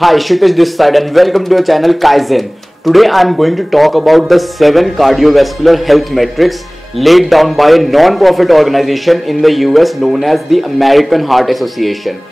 Hi, Kshitij this side and welcome to your channel Kaizen. Today I am going to talk about the 7 cardiovascular health metrics laid down by a non-profit organization in the US known as the American Heart Association.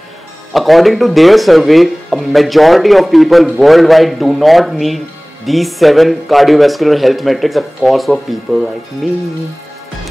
According to their survey, a majority of people worldwide do not meet these 7 cardiovascular health metrics of course for people like me.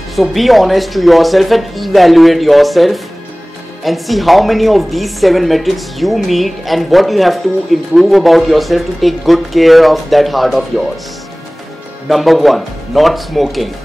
So be honest to yourself and evaluate yourself and see how many of these seven metrics you meet and what you have to improve about yourself to take good care of that heart of yours. Number one, not smoking.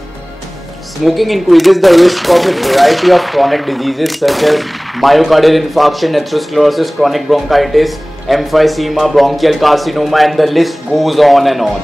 Smoking increases the risk of a variety of chronic diseases such as myocardial infarction, atherosclerosis, chronic bronchitis, emphysema, bronchial carcinoma, and the list goes on and on.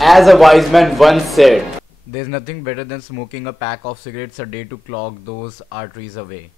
As a wise man once said, There's nothing better than smoking a pack of cigarettes a day to clog those arteries away.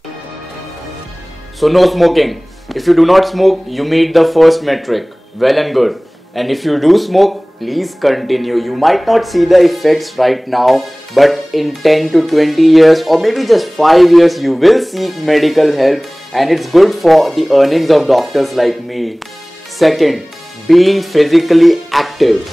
So no smoking. If you do not smoke, you meet the first metric. Well and good. And if you do smoke, please continue. You might not see the effects right now, but in 10 to 20 years or maybe just 5 years, you will seek medical help and it's good for the earnings of doctors like me. Second, being physically active.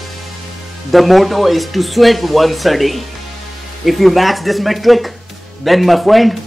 The motto is to sweat once a day. If you match this metric, then my friend,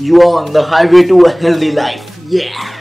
you are on the highway to a healthy life. Yeah.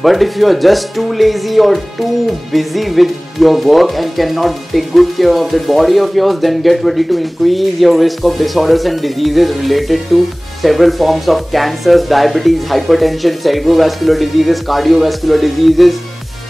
But if you are just too lazy or too busy with your work and cannot take good care of the body of yours, then get ready to increase your risk of disorders and diseases related to several forms of cancers, diabetes, hypertension, cerebrovascular diseases, cardiovascular diseases,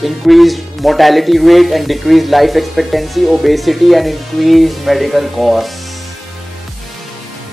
increased mortality rate and decreased life expectancy, obesity, and increased medical costs.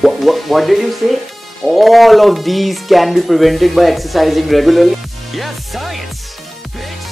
What, what, what did you say? All of these can be prevented by exercising regularly. Yes, science! Bitch!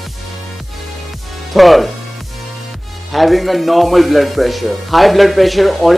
Third, having a normal blood pressure. High blood pressure or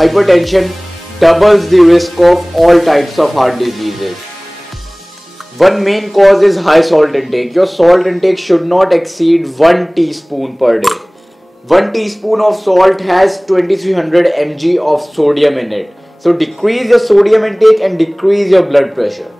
hypertension doubles the risk of all types of heart diseases. One main cause is high salt intake. Your salt intake should not exceed 1 teaspoon per day. 1 teaspoon of salt has 2300 mg of sodium in it. So decrease your sodium intake and decrease your blood pressure.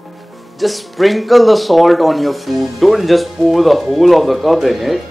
Just sprinkle the salt on your food. Don't just pour the whole of the cup in it.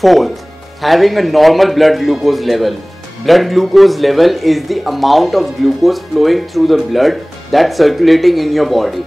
Fourth, having a normal blood glucose level. Blood glucose level is the amount of glucose flowing through the blood that's circulating in your body.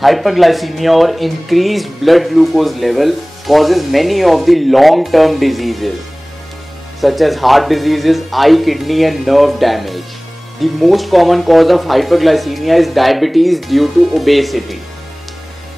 Hyperglycemia or increased blood glucose level causes many of the long-term diseases such as heart diseases, eye, kidney and nerve damage. The most common cause of hyperglycemia is diabetes due to obesity.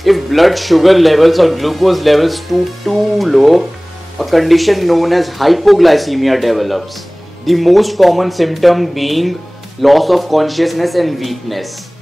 If blood sugar levels or glucose levels too too low, a condition known as hypoglycemia develops. The most common symptom being loss of consciousness and weakness.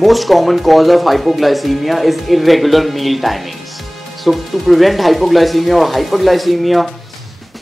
Most common cause of hypoglycemia is irregular meal timings. So to prevent hypoglycemia or hyperglycemia,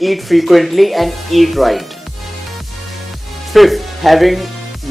eat frequently and eat right. Fifth, having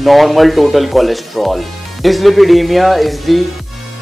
normal total cholesterol. Dyslipidemia is the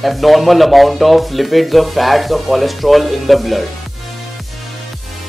abnormal amount of lipids or fats or cholesterol in the blood.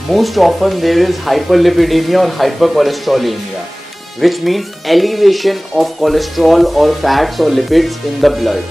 Most often there is hyperlipidemia or hypercholesterolemia which means elevation of cholesterol or fats or lipids in the blood.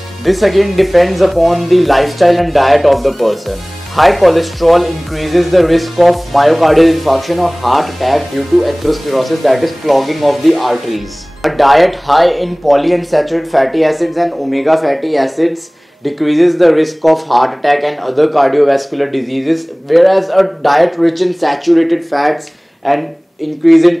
This again depends upon the lifestyle and diet of the person. High cholesterol increases the risk of myocardial infarction or heart attack due to atherosclerosis that is clogging of the arteries. A diet high in polyunsaturated fatty acids and omega fatty acids decreases the risk of heart attack and other cardiovascular diseases whereas a diet rich in saturated fats and increase in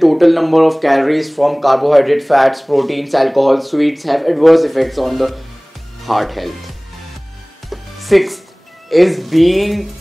total number of calories from carbohydrate fats proteins alcohol sweets have adverse effects on the heart health sixth is being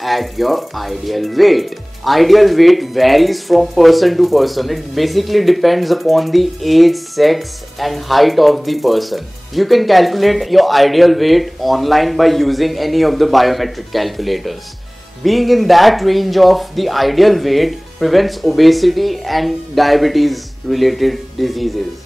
at your ideal weight. Ideal weight varies from person to person. It basically depends upon the age sex and height of the person. You can calculate your ideal weight online by using any of the biometric calculators. Being in that range of the ideal weight prevents obesity and diabetes related diseases.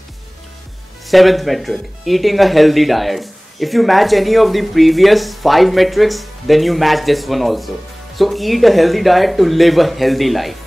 Seventh metric eating a healthy diet if you match any of the previous five metrics, then you match this one also. So eat a healthy diet to live a healthy life.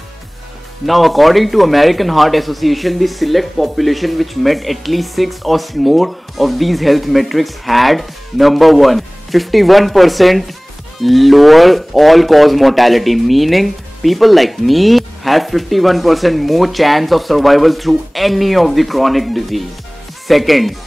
Now, according to American Heart Association, the select population which met at least six or more of these health metrics had number one, 51% lower all-cause mortality, meaning people like me have 51% more chance of survival through any of the chronic disease. Second,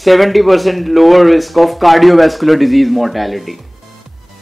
70% lower risk of cardiovascular disease mortality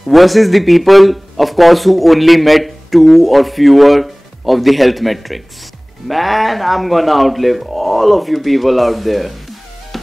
versus the people of course who only met two or fewer of the health metrics. Man, I'm gonna outlive all of you people out there.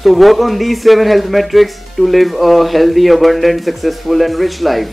So work on these seven health metrics to live a healthy, abundant, successful and rich life.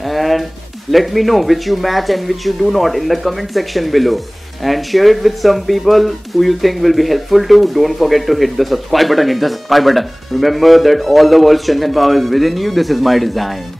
And let me know which you match and which you do not in the comment section below. And share it with some people who you think will be helpful to. Don't forget to hit the subscribe button, hit the subscribe button. Remember that all the world's strength and power is within you. This is my design.